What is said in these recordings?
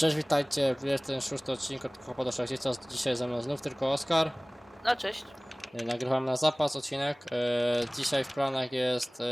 Cześć, witajcie w 26 odcinku tylko po co Dzisiaj ze mną znów tylko Oskar. No cześć. E, Nagrywam na zapas odcinek. E, dzisiaj w planach jest e,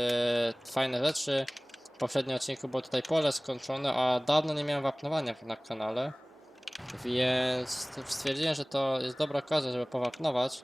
fajne rzeczy. W poprzednim odcinku było tutaj pole skończone, a dawno nie miałem wapnowania na kanale. Więc stwierdziłem, że to jest dobra okazja, żeby powapnować.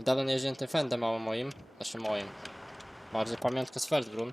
Dawno nie jeździłem tym fendem mało moim. Znaczy moim. Bardziej pamiątkę z Feldbrun.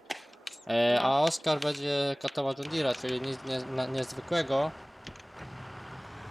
E, a Oskar będzie katował John Deere'a, czyli nic nie, na- niezwykłego.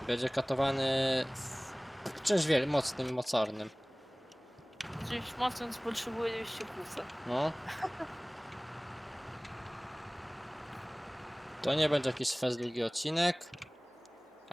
Będzie katowany w czymś wiel- mocnym, mocarnym. Czymś mocno potrzebuje 200 plusa. No. To nie będzie jakiś fest długi odcinek,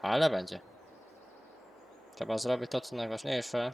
ale będzie. Trzeba zrobić to, co najważniejsze.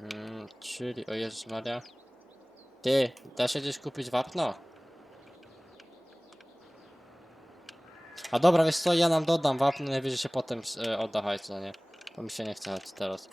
Mm, czyli, o Jezus Maria. Ty, da się gdzieś kupić wapno? A dobra, wiesz co, ja nam dodam wapno, najwyżej się potem e, odda hajs, no nie? Bo mi się nie chce chodzić teraz.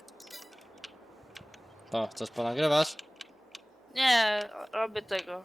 To, chcesz ponagrywać? Nie, robię tego.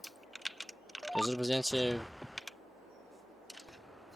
To zrób zdjęcie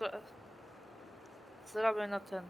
Zro- Zrobię na ten.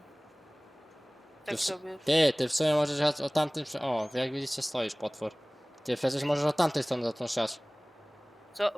Tak Już- sobie. Ty, ty w sumie możesz jechać o tamtym... O, jak widzicie stoisz potwór. Ty przecież możesz o tamtej strony zacząć jechać. Co?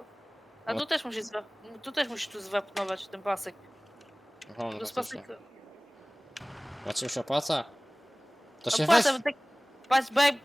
A tu też musi zwa... tu też musisz tu zwapnować ten pasek. Aha, no Tu faktycznie. A czym się opłaca? To się weź... bo tak... Patrz, bo jak...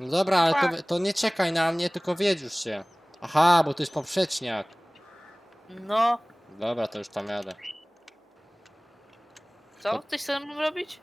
No dobra, ale to, to nie czekaj na mnie, tylko wiedz już się. Aha, bo to jest poprzeczniak. No. Dobra, to już tam jadę. Co? Coś sobie mam robić?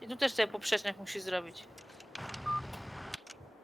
I tu też ten poprzeczniak musi zrobić.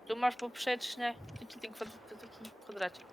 Tu masz poprzeczniak. Taki, ten kwad... taki kwadracik.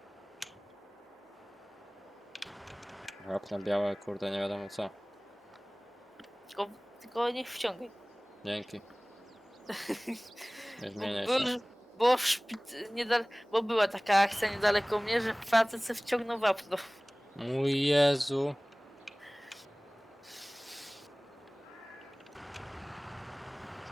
Hop na białe, kurde, nie wiadomo co. Tylko, tylko nie wciągaj. Dzięki. Nie Bo, zmieniaj bo, się. bo, w szpit- niedal, bo była taka akcja niedaleko mnie, że facet se wciągnął wapno. Mój Jezu.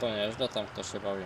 To nieźle tam kto się bawi.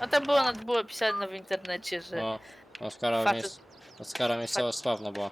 A tam było, nad- było pisane w internecie, że No, Oskara facet- miejsc... Oskara miejscowa sławna była.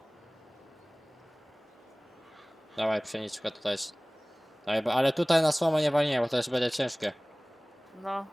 Dawaj pszeniczka tutaj jest. Dawaj, bo- ale tutaj na słomę nie walnie, bo to już będzie ciężkie. no,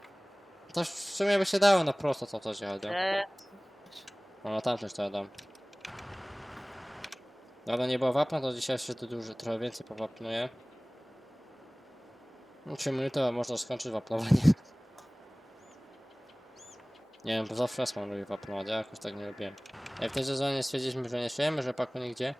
To w sumie by się dało na prosto to coś chodzi. e, No na tamtym to dam. Dawno nie było wapna, to dzisiaj się tu dużo, trochę więcej powapnuję. No 3 minuty, a można skończyć wapnowanie. Nie wiem, bo zawsze raz mam lubię wapnować, ja jakoś tak nie lubiłem. Jak w tej sezonie stwierdziliśmy, że nie siejemy rzepaku nigdzie.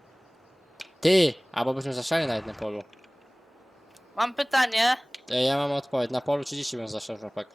Ty! Albo byśmy zasiali na jednym polu. mam pytanie. E, Ja mam odpowiedź, na polu 30 bym zasiał rzepak.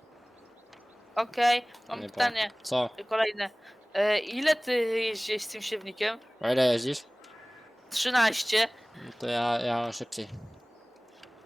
Okej, mam Nie pytanie. Co? Kolejne. E, ile ty jeździłeś z tym siewnikiem? A ile jeździsz? 13. No To ja, ja mam szybciej.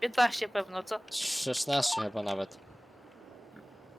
15 pewno, co? 16 chyba nawet.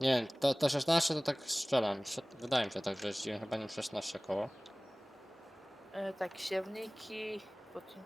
Nie to, to 16 to tak strzelam. Wydaje mi się tak, że jeździłem chyba nim 16 koło. E, tak, siewniki. Potem...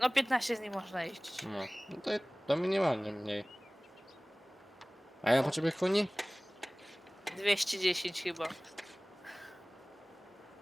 No 15 z nim można jeździć. No, no to, to minimalnie mniej. A ja potrzebuję koni? 210 chyba.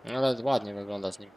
No ale ładnie wygląda z nim.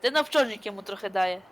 Ten obciążnik jemu trochę daje.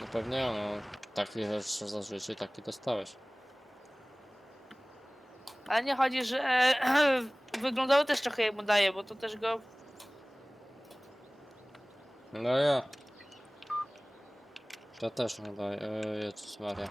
No pewnie no, taki rzecz zazwyczaj taki dostałeś. Ale nie chodzi, że e, wyglądało też trochę jemu daje, bo to też go No ja. To też nie daje, yy, Jezus Maria.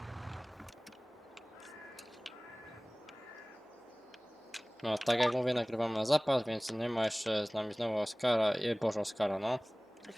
No, tak jak mówię, nagrywamy na zapas, więc nie ma jeszcze z nami znowu Oskara, i Boże Oskara, no.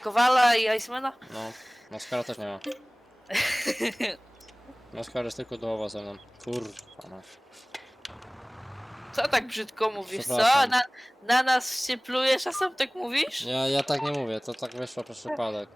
Kowala i Icemana? No, Oskara też nie ma. No, Oskar jest tylko dołowa ze mną. Kurwa, masz. Co tak brzydko mówisz, co? Przepraszam. Na, na nas się plujesz, a sam tak mówisz? Ja, ja tak nie mówię, to tak wyszło przez przypadek.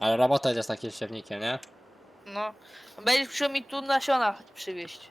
Ale robota jest takim siewnikiem, nie? No. Będziesz musiał mi tu nasiona przywieźć.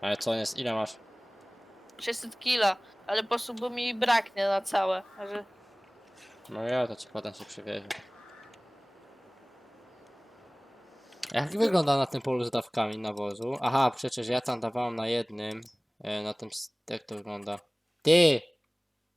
Ale co jest, ile masz? 600 kila, ale po prostu bo mi braknie na całe. No ja to ci potem się przywiezie. Jak wygląda na tym polu z dawkami nawozu? Aha, przecież ja tam dawałem na jednym E, na tym, jak to wygląda? Ty!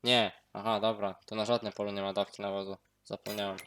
Nie, aha, dobra, to na żadnym polu nie ma dawki nawozu. Zapomniałem.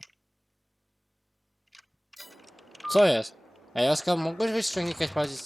Co jest? Ej, Oskar, mógłbyś wyjść z ciągnika i sprawdzić,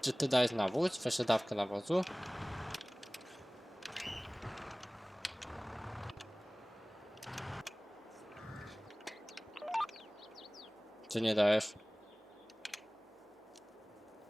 czy ty dajesz nawóz, w sensie dawkę nawozu? Czy nie dajesz?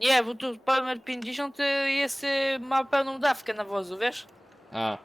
Nie, bo tu Palmer 50 jest, y, ma pełną dawkę nawozu, wiesz? A,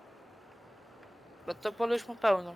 Bo to pole już ma pełną.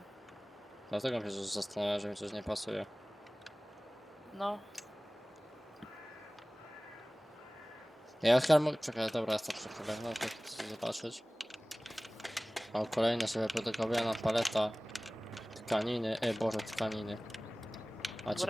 dlatego mnie się zastanawiam, że mi coś nie pasuje. No. Ja Oskar mógł... Czekaj, dobra, jest to przepływam, no to chcę zobaczyć. O, kolejna sobie wyprodukowana paleta tkaniny, e, boże, tkaniny. A ci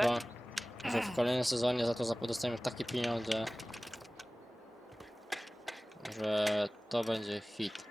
że w kolejnym sezonie za to dostajemy takie pieniądze, że to będzie hit.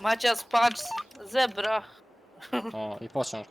Macias, patrz, zebra. O, i pociąg.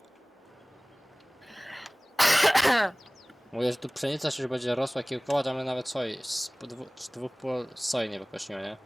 Mówię, że tu pszenica się będzie rosła kiełkować, a my nawet soi, z dwu, z dwóch pól soi nie wykośniemy, nie?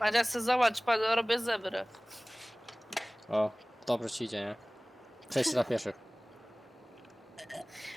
Macias, zobacz, pan, robię zebrę. O, dobrze ci idzie, nie? Przejście dla pieszych.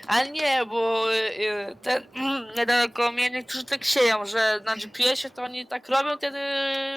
Ale nie, bo y, y, ten niedaleko mnie niektórzy tak sieją, że na GPS-ie to oni tak robią, wtedy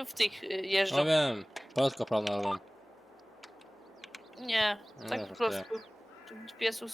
w tych y, jeżdżą. No wiem, polsko prawda robią. Nie, No, tak po nie. prostu. GPS-u,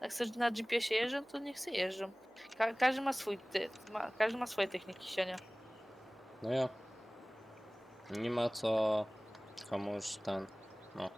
jak chcesz na GPS-ie jeżdżą, to niech sobie jeżdżą. Ka każdy ma swój, ty ma, każdy ma swoje techniki siania. No ja. Nie ma co komuś ten. No.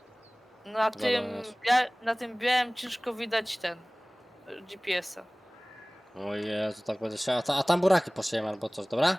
Na tym, jest. bia na tym białym ciężko widać ten GPS-a. O Jezu, tak będzie się. A, ta, a tam buraki posiejemy albo coś, dobra?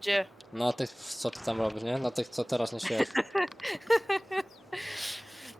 Gdzie? No tych, co ty tam robisz, nie? Na tych, co teraz nie siejesz.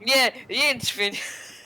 Nie, jęczmień.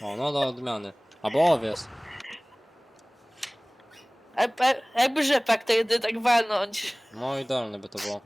O, no do odmiany. Albo. A- a- Jakby rzepak to jedynie tak walnąć. No idealne by to było.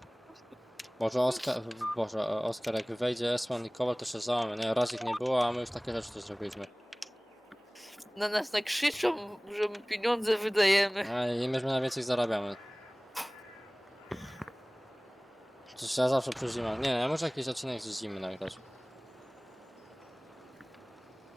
Boże, Oskar, Boże, Oskar jak wejdzie Esman i Kowal to się załamie, nie? Raz ich nie było, a my już takie rzeczy tu zrobiliśmy. Na nas tak krzyczą, że my pieniądze wydajemy. A i myśmy najwięcej zarabiamy. Przecież ja zawsze przy zimach. Nie, ja może jakiś odcinek z zimy nagrać.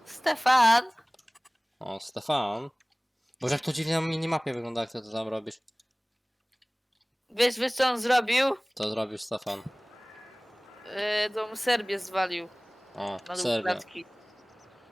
Stefan! O, Stefan. Boże, jak to dziwnie na minimapie wygląda, jak ty to tam robisz. Wiesz, wiesz co on zrobił? To zrobisz Stefan. Yy, tą Serbię zwalił O, na dół Serbia. klatki.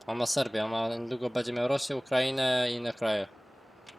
On ma Serbię, on ma niedługo będzie miał Rosję, Ukrainę i inne kraje.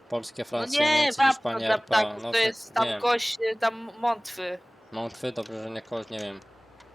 Polskie, No Francję, nie, Niemcy, Hiszpanię, dla RPA. ptaków, No to jest tam wiem. kość, y, tam mątwy. Mątwy, dobrze, że nie kość, nie wiem.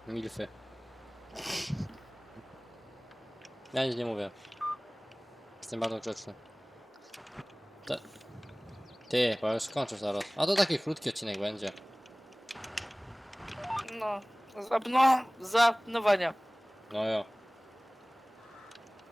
Milfy. Ja nic nie mówię. Jestem bardzo grzeczny. Te... Ty, bo już skończę zaraz. A to taki krótki odcinek będzie. No, zapno, zapnowania. No jo.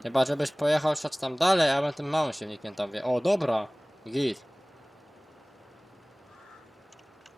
Chyba, żebyś pojechał siać tam dalej, a ja bym tym małym silnikiem tam wie. O, dobra! Git.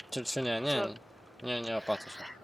Czy, czy nie? Nie. Nie, nie opłaca się.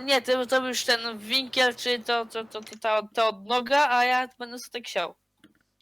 nie, to, to już ten winkiel, czy to, to, to, to, ta, ta odnoga, a ja będę sobie tak siał.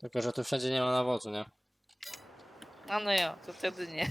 Tylko, że tu wszędzie nie ma nawozu, nie? A no ja, to wtedy nie.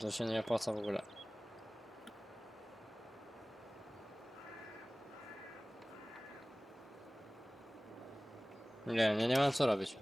To się nie opłaca w ogóle. Nie, nie, nie mam co robić.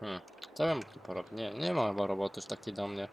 Hmm, co bym tu porobić? Nie, nie ma chyba roboty takiej do mnie.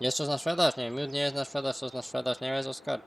Jest coś na sprzedaż? Nie, miód nie jest na sprzedaż, coś na sprzedaż nie jest, Oskar.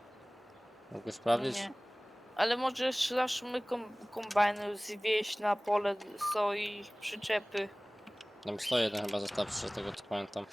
Mógłbyś sprawdzić? nie. Ale może szlaszmy kom, kombajny zwieść na pole soi, przyczepy. Tam 101 chyba zostawszy, z tego co pamiętam.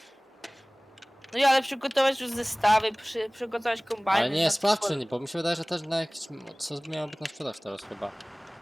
No i ale przygotować już zestawy, przy, przygotować kombajny. Ale nie, na sprawdź czy nie, bo mi się wydaje, że też na jakiś... Co miało być na sprzedaż teraz chyba?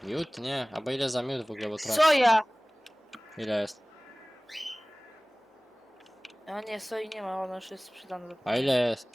Miód? Nie, albo ile za miód w ogóle, bo trochę... Soja! Ile jest? A nie, soi nie ma, ona już jest sprzedana. A ile jest?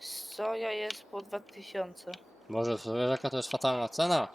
Soja jest po 2000. Może wiesz jaka to jest fatalna cena?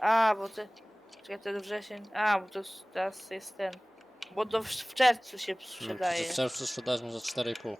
A, bo te. Czekaj, ten wrzesień. A, bo to jest- teraz jest ten. Bo to w, w czerwcu się No, sprzedaje. w czerwcu sprzedaliśmy za 4,5.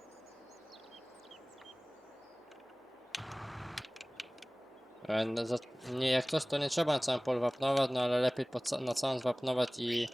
E, no za- Nie, jak coś to nie trzeba na całym polu wapnować, no ale lepiej po ca na całym zwapnować i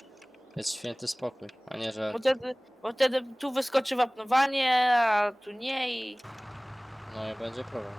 jest święty spokój, a nie, że Bo wtedy, bo wtedy tu wyskoczy wapnowanie, a tu nie i... no i będzie problem.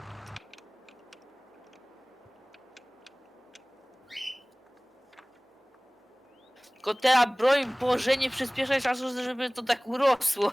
Tylko teraz broń Boże nie przyspieszaj czasu, żeby to tak urosło.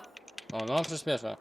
O, no przyspiesza.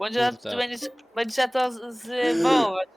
Będzie, Kurde. to będzie, będzie trzeba to z- zwołować.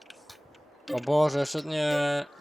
O Boże, jeszcze nie,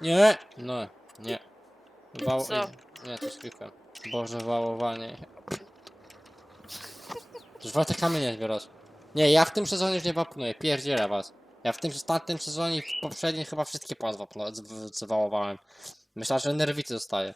nie, no, nie. Wał... Co? Nie, to sklikłem. Boże, wałowanie. Już te kamienie zbiorać. Nie, ja w tym sezonie już nie wapnuję, pierdzielę was. Ja w tym ostatnim sezonie i w poprzednim chyba wszystkie pas wapno- z- zwałowałem. Myślałem, że nerwicy zostaje.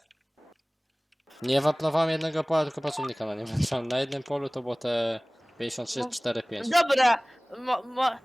Nie wapnowałem jednego pola, tylko pracownika na nim włączałem. Na jednym polu to było te 53, No. 4, 5. Dobra, mo, mo, y,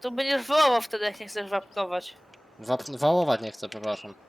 to będziesz wołał wtedy, jak nie chcesz wapnować. Wap wałować nie chcę, przepraszam.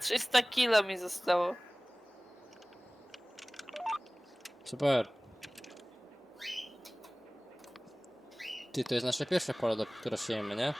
Trzysta kilo mi zostało. Super. Ty, to jest nasze pierwsze pole, do które siejemy, nie?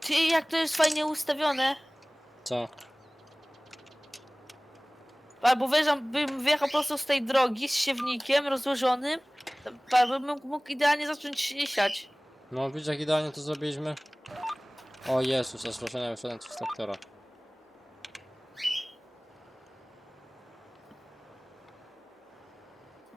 Ty, jak to jest fajnie ustawione. Co? Albo wiesz, bym wjechał po prostu z tej drogi z siewnikiem rozłożonym, to bym mógł, idealnie zacząć siać. No, widzisz jak idealnie to zrobiliśmy? O Jezus, zastraszenia wyszedłem z traktora.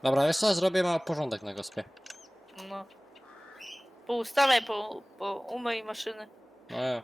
Dobra, wiesz co, zrobię mały porządek na gospie. No. Poustawiaj, po, po umyj maszyny. Ja,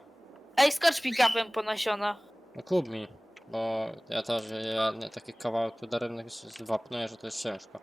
Ej, skocz pick-upem po nasiona. no kup mi. Bo ja też, ja nie, takie kawałki daremnych wapnuję, że to jest ciężko.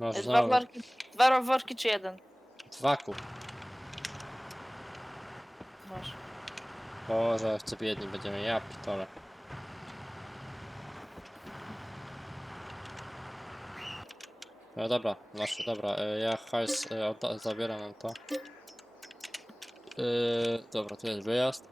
No, Dwa znowu. worki, dwa worki czy jeden? Dwa kup. Masz. Boże, chcę biedni będziemy, ja pitole. No dobra, znaczy dobra, e, ja hajs e, odda- zabieram nam to. Yy, dobra, tu jest wyjazd.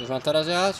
Już mam teraz jechać?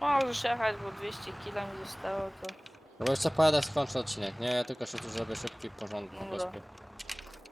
Możesz jechać, bo 200 kila mi zostało, to... No bo jeszcze pojadę skończę odcinek, nie? Ja tylko się tu zrobię szybki, porządny po Dobra.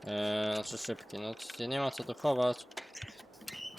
Yy, znaczy szybki, no c- nie ma co tu chować.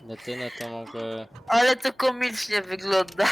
Jedyne to mogę... Ale to komicznie wygląda.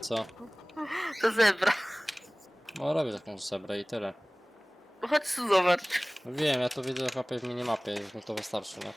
co? To zebra. No robię taką zebrę i tyle. Chodź tu zobacz. No Wiem, ja to widzę chłopie w minimapie, już mi to wystarczy, no.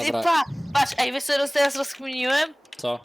Ty Dobra, pa, patrz, ej, wiesz co roz- teraz rozkminiłem? co?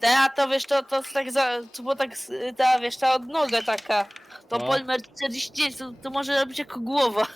Ta, to wiesz, to, to tak za, to było tak, z- ta, wiesz, ta odnoga taka. To No. Polmer 49, to, to może robić jako głowa.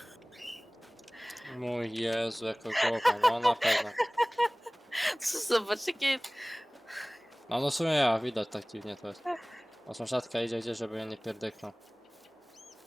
Mój Jezu, jako głowa, no na pewno. Zobacz, jakie... No no w sumie ja, widać tak dziwnie to jest. A sąsiadka idzie gdzie, żeby ja nie pierdyknął.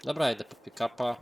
Dobra, idę po pick-upa.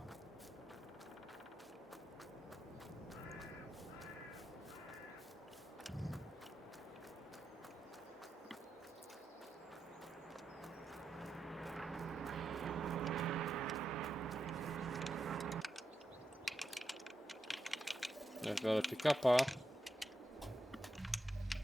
Ja biorę pick-upa.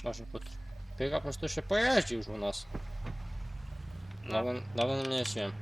Może pod... Pick-up prostu się pojeździ już u nas. No. Dawno nie jeździłem.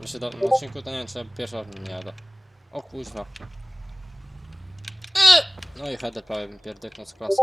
Myślę, na odcinku to nie wiem, czy nim nie jadę. O kuźwa. Eee! No i header prawie bym pierdyknął z klasy.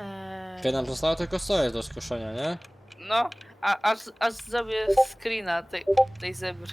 Eee, Kiedy nam zostało tylko 100 jest do skoszenia, nie? no, a, aż, aż zrobię screena tej, tej zebry.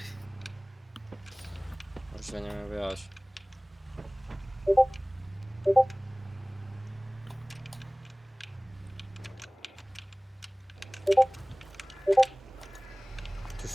Już się nie się,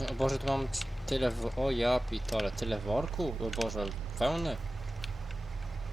o Boże, tu mam tyle w... O ja pitole, tyle worku? O Boże, pełny.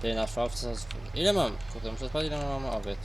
Ty na szafce... Ile mam? Kurde, muszę sprawdzić ile mam owiec.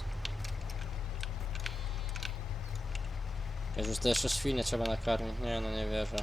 Jezus, to jeszcze świnie trzeba nakarmić. Nie no, nie wierzę.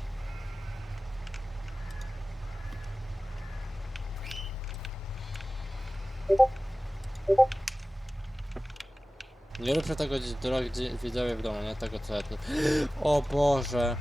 Nie róbcie tego, drogi widzowie w domu, nie tego co ja tu... O Boże.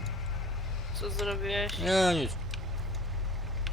Co zrobiłeś? Nie, nic.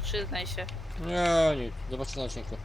Przyznaj się. Nie, nic. Zobaczcie na odcinku.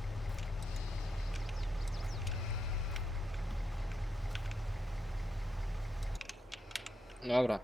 Dobra,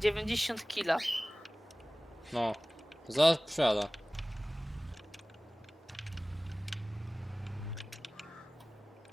90 kila. no. Zaraz przyjada.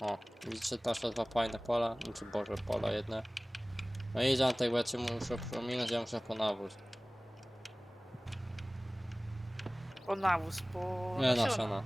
O, widzicie nasze dwa fajne pola? Znaczy Boże, pola jedne. No i Antek, bo ja cię muszę pominąć, ja muszę po nawóz. Po nawóz, po... Nie, nasiona. nasiona.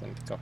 Ten pick-up.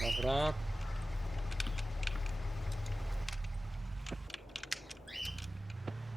Dobra.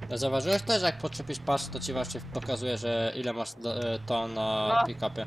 No Zauważyłeś też, jak podczepisz pas, to ci właśnie pokazuje, że ile masz do- e, ton na No. pick-upie.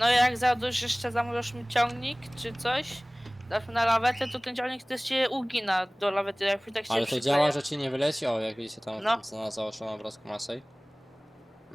No jak załadujesz jeszcze, zamówisz mi ciągnik czy coś, dasz mi na lawetę, to ten ciągnik też się ugina do lawety, jak tak się Ale to przykleja. działa, że ci nie wyleci? O, jak widzicie tam No. no. na zaoczonym obrazku masej.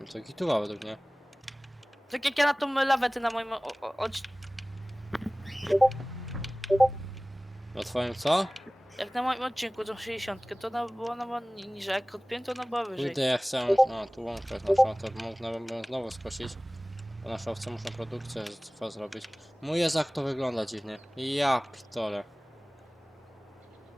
No to gituwa według mnie. Tak jak ja na tą lawetę na moim o, o, o, No twoim co? jak na moim odcinku tą 60, to ona była, była ni- niżej, jak odpięto ona była wyżej. Kurde, jak chcę, no tu łąkę naszą, to można by znowu skosić. Bo nasze owce muszą produkcję z- zrobić. Mój jezak to wygląda dziwnie. Ja pitole.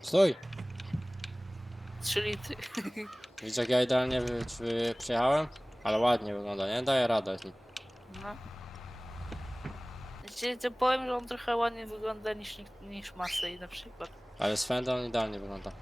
Stój! 3 litry. Widzisz jak ja idealnie wy, wy, przyjechałem? Ale ładnie wygląda, nie? Daję radę z nim. No. Jeśli to powiem, że on trochę ładniej wygląda niż, niż Masej na przykład. Ale z Fenda on idealnie wygląda.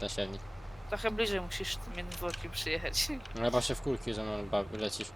Ten silnik. Trochę bliżej musisz tym jednym workiem przyjechać. No chyba się w kulki ze mną ba- lecisz.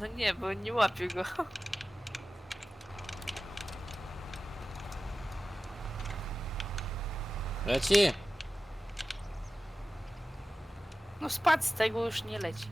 No nie, bo nie łapię go. Leci! No spadł z tego już nie leci.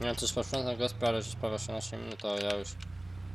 Nie wiem czy spocząłem na gospie, ale już sprawia 18 minut, to ja już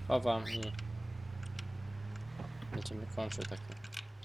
chowam i będziemy kończyć taki.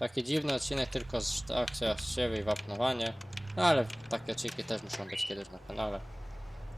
Taki dziwny odcinek, tylko z akcja z siebie i wapnowanie. No ale takie odcinki też muszą być kiedyś na kanale.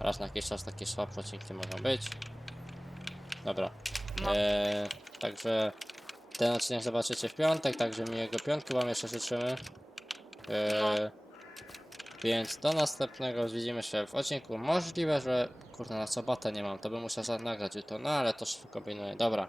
Raz na jakiś czas takie słabsze odcinki mogą być. Dobra. Eee, także ten odcinek zobaczycie w piątek, także miłego piątku wam jeszcze życzymy. Eee, Więc do następnego widzimy się w odcinku. Możliwe, że kurde na sobotę nie mam, to bym musiał nagrać jutro, no ale to szybko kombinuję. Dobra,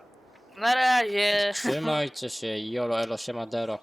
Na razie. trzymajcie się, jolo, elo, siemadero.